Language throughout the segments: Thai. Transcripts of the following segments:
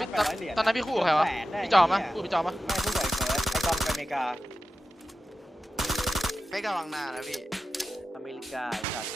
นั้นพี่ตอนตอนนั้นพี่คู่กับใครวะพี่จอมปะคู่พี่จอมปะไม่คู่กับไอ้เฟิร์สไอ้จอมไปอเมริกาไม่กำลังหน้านะพี่ อเมริกาไอ้สัตว์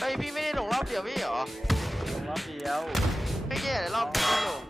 เฮ้ยพี่ไม่ได้ลงรอบเดียวพี่เหรอลงรอบเดียวไม่แย่เลยรอบเดียวลง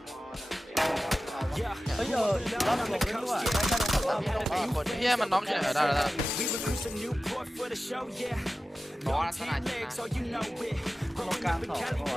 เฮ้ยเออรอบนึงลงได้ด้วยไม่ใช่ลงสองรอบพี่ลงไปอีกคนเฮียมันน็อกอยู่ไหนได้แล้วได้เพราะว่าลักษณะ ชนะลงกลางสองตัว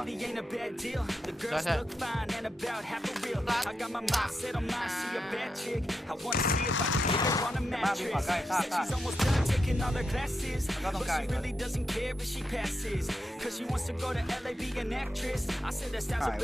ใช่ใช่มาบีขวาใกล้ซ่าซ่าแล้วก็ตรงกลางอีกหาย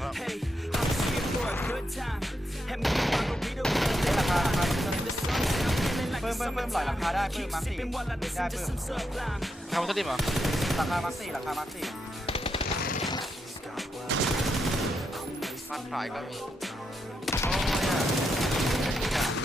ว่ะราคาราคาเพิ่มเพิ่มเพิ่มหลาย ราคาได้เพิ่มมาร์คสี่ได้เพิ่มทำมันสติมเหรอราคามาร์คสี่ราคามาร์คสี่ฟันฝ่ายก็มี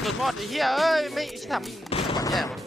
หลุดหมดไอ้เฮียเอ้ยไม่ใช่ทำยิงจังหวะแย่ว่ะ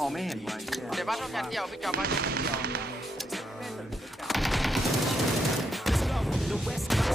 อ๋อไม่เห็นว่ะเดี๋ยวบ้านต้องการเดียวพี่จอมบ้านต้องการเดียว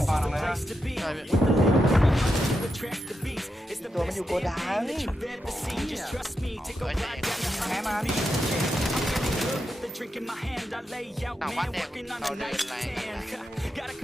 ฟาลงเลยนะใช่พี่ตัวมันอยู่โกดัง เฮ้ยแพ้มาพี่ต่างบ้านแดงเราเดินแรง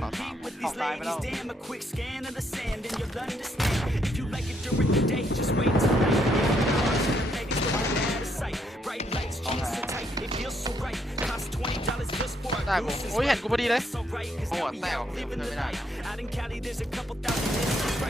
ขอถามออกตายไปแล้วได้กูโอ้ยเห็นกูพอดีเลยโอ้โหแตกออกรีบเลยไม่ได้นะ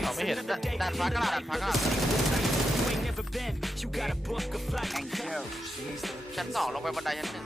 เขาไม่เห็นดันฟ้ากระดาษดันฟ้ากระ ดาษแองเจิลชั้นสองลงไปบันไดชั้นหนึ่ง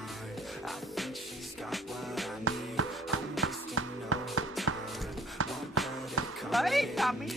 เฮ้ยสามี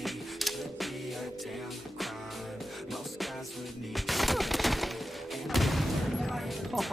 โอ้โห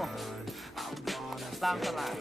สร้างสลาย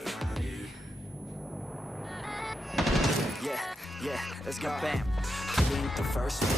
Yeah, yeah, let's go. Bam. You ain't the first one.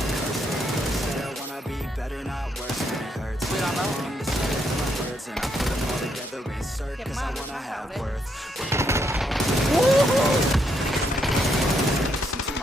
Said I wanna be better, not worse. And it hurts. Wait, I'm out. On the set of my words, and I put them all together, insert. Cause I wanna have worth.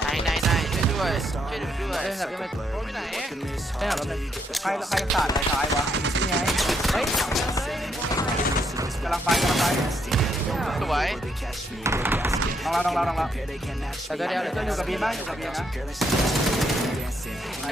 นายนายนายช่วยด้วยช่วยดูด้วยเอ้ยครับยังไม่โอ้ยไปไหนไม่เอาแล้วมันใคร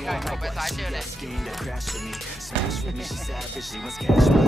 ไงเฮ้ยกำลังไปกำลังไปสวยต้องเราต้องเราต้องเราแต่เดี๋ยวเดี๋ยวเดี๋ยวอยู่กับบีนบ้างอยู่กับบีนนะไอ้ไก่ผมไปซ้ายเจอเลย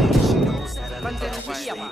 มันเป็นที่เหยียบอะ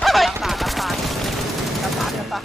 กระสาดกระสาดกระสาดกระสาด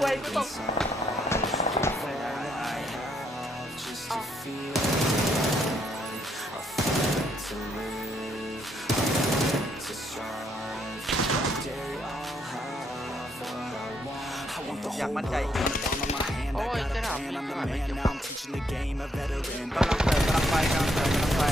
เว้ยกูตกอยากมั่นใจ โอ้ยจะถามพี่ทำไมไม่เก็บ Now I'm teaching the game a veteran. กำลังเติมกำลังไปกำลังเติมกำลังไป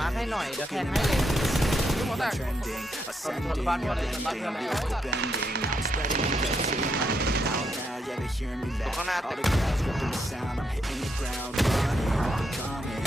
มาให้หน่อยเดี๋ยวแทนให้เลยลูกหัวแตก Trending, ascending, Bad one, bending, bad one, bad one. bending. Now I'm spreading the red team. My name out now, yeah, they hear me laugh. ข้างหน้า All ตึ the ก crowds ripping the sound. I'm hitting the ground running, up and coming.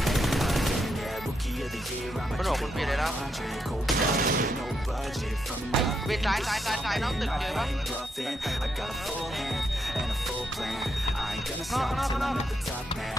Yeah, rookie of the year. I'm มันบอกคุณเปลี่ยนเลยแล้ว a cold blooded, no budget from เวนซ้ายซ้ายซ้ายซ้ายน้องตึกเจอปะ bluffing. I got a full hand and a full plan. I ain't gonna stop till I'm at the top, man.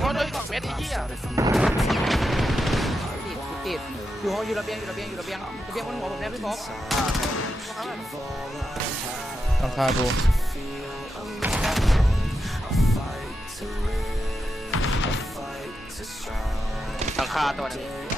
โอ้ยโดนสองเมตรไอ้เหี้ยติดอยู่ห้องอยู่ระเบียงอยู่ระเบียงอยู่ระเบียงระเบียงบนหัวผมเนี่ยพี่บ๊อบราคากูหลังคาตัวนึ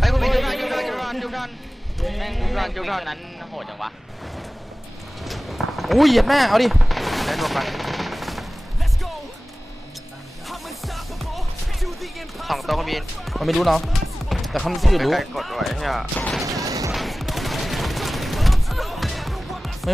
ไอ้กูไปจุดดันจุดดันจุดดันจุดดันแม่งจุดดันจุดดันนั้นโหดจังวะอุ้ยเหยียดแม่เอาดิได้ตัวกันสองตัวคอมบินมันไม่รู้เนาะแต่เขาที่อื่นรู้ใกล้ๆกดไว้เฮียไม่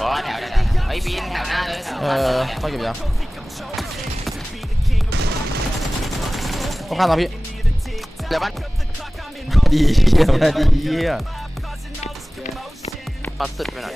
อ๋อแถวแถวไอ้บินแถวหน้าเลยเออเข้าเก็บยังต้องข้ามเราพี่ เหลือบ้านดีเยี่ยมนะดีเยี่ยมปัดสุดไปหน่อย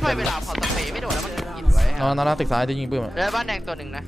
ทำไมเวลาพอสเปรย์ไม่โดนแล้วมันหยิบไว้นอนนอนหน้าตึกซ้ายจะยิงปืนอะเหลือบ้านแดงตัวหนึ่งนะ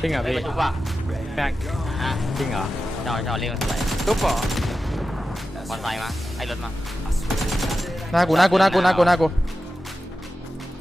จริงเหรอไม่พี่ประชุบว่ะแบงจริงเหรอเจอจอเรียกมันอะไรทุบเหรอมอเตอร์ไซค์มาไอ้รถมาหน้ากูหน้ากูหน้ากูหน้ากูหน้ากู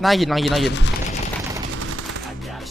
หน้าหินหลังหินหลังหิน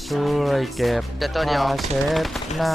ช่วยเก็บเดี๋ยวตัวเดียวผ้าเช็ดหน้า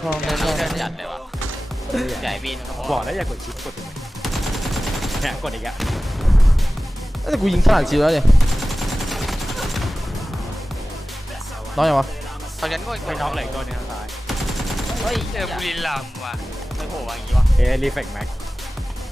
ของเดินเดินจัดเลยวะ ใหญ่บินบอกแล้วอย่ากดชิปกดทำไมแหมกดอีกอะแต่กูยิงขนาดชิวแล้วเนี่ยน้องยังวะตอนนั้นก็อีกไม่น็อกเลยตัวหนึงทางซ้ายเฮ้ยเจอบุรีรัมย์ว่ะไม่โผล่มาอย่างงี้วะเอรีเฟกแม็ก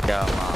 เดี๋ยวมา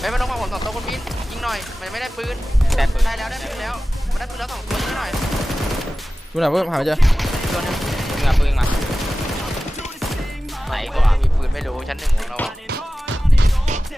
เฮ้ยมันต้องมาผมสองตัวคนพินยิงหน่อย มันไม่ได้ปืนแต่ปืนได้แล้วได้ปืนแล้วมันได้ปืนแล้วสองตัวยิงหน่อยดูหน่อยเพื่อนหาไม่เจอตัวหนึงปืนมาปืนมาไหนตัวมีปืน ไม่รู้ชั้นหนึ่งของเราอะ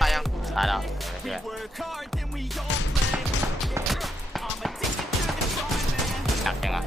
ตายยังตายแล้วเชื่อหนักจังอะ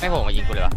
ไม่โผล่มายิงกูเลยวะ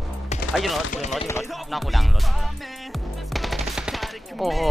เฮ้ยยิงรถยิงรถยิงรถนอกกูดังรถโอ้โห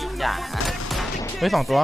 พี่จ๋าเฮ้ยสองตัว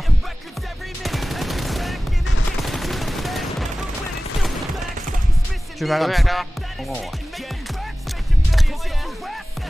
ช่วยมาตักัวนแรกได้ปะโง่อะ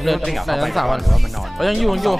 เดินจริงเหรอไหนเข้าไปนั้นสามวันหรือว่ามันนอนเอ้ยยังอยู่ยังอยู่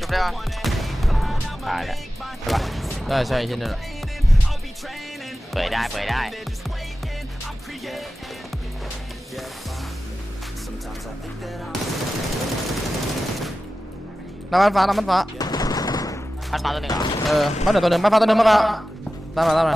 จบได้ปะตายแล้วใช่ปะได้ใช่ที่นี่แหละเปิดได้เปิดได้น้ำมันฟ้าน้ำมันฟ้าพัดฟ้าตัวหนึ่งเหรอเออบ้านเหนือตัวหนึ่งบ้านฟ้าตัวหนึ่งบ้านฟ้าตามมาตามมา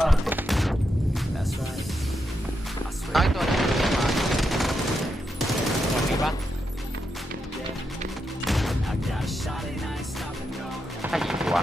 น้อยตัวหนึงหมดมีปะ วะ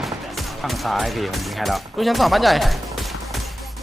ฝั่งซ้ายพี่ผมยิงให้แล้วดูชั้นสองบ้านใหญ่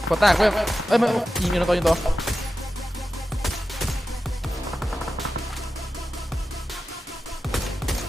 กดแตกเว้ยเอ้ยไม่ยิงยิงตัวยิงตัว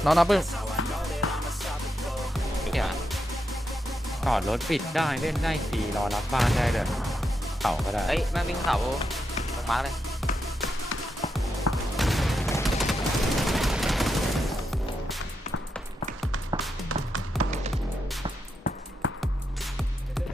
น้องนับปึ้งเนี่ยจอดรถปิดได้เล่นได้ฟรีรอรับบ้านได้เลยเข่าก็ได้เฮ้ยแม่งวิ่งเขาลงมาร์กเลย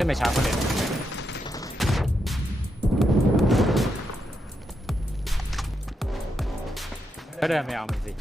ขึ้นไปช้าคนเด่นก็เดินไปเอามันสิ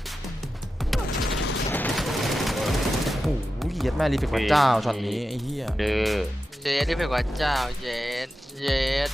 โอ้โหเหยียดแม่รีเฟกพระเจ้าช็อตนี้ไอ้เหี้ยดื้อเจสที่เผ็ดกว่าเจ้าเจสเจส